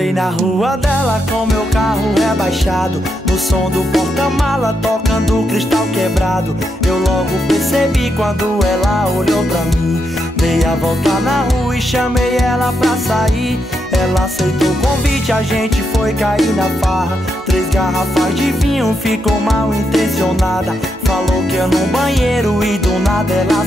Entrei na rua dela com meu carro rebaixado. No som do porta-mala tocando cristal quebrado. Eu logo percebi quando ela olhou pra mim. Dei a volta na rua e chamei ela pra sair. Ela aceitou o convite, a gente foi cair na farra. Três garrafas de vinho, ficou mal intencionada. Falou que ia no banheiro e do nada ela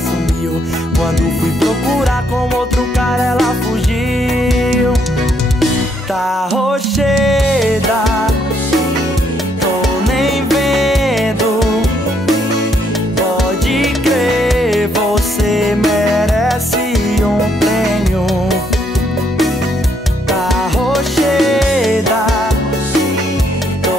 sumiu. Quando fui procurar com outro cara ela fugiu tá roxê.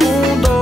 Vagabundo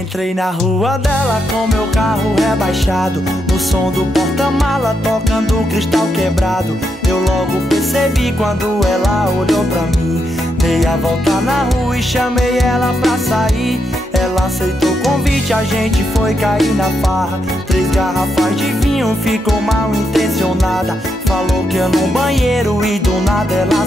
Entrei na rua dela com meu carro rebaixado. No som do porta-mala tocando cristal quebrado. Eu logo percebi quando ela olhou pra mim. Dei a volta na rua e chamei ela pra sair. Ela aceitou o convite, a gente foi cair na farra. Três garrafas de vinho, ficou mal intencionada. Falou que ia no banheiro e do nada ela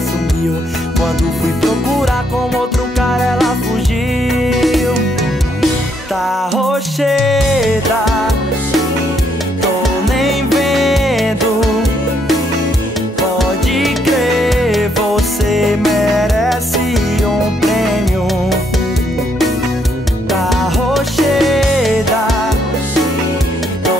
sumiu. Quando fui procurar com outro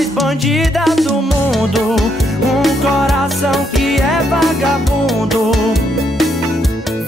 mais bandida do mundo. Um coração que é vagabundo.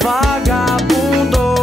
Vagabundo.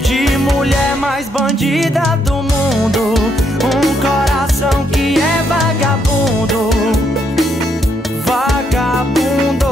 De mulher mais bandida do mundo. Um coração que é vagabundo. Vagabundo.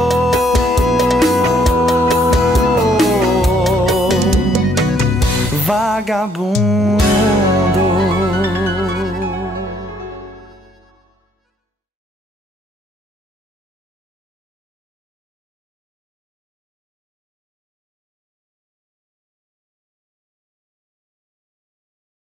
Vagabundo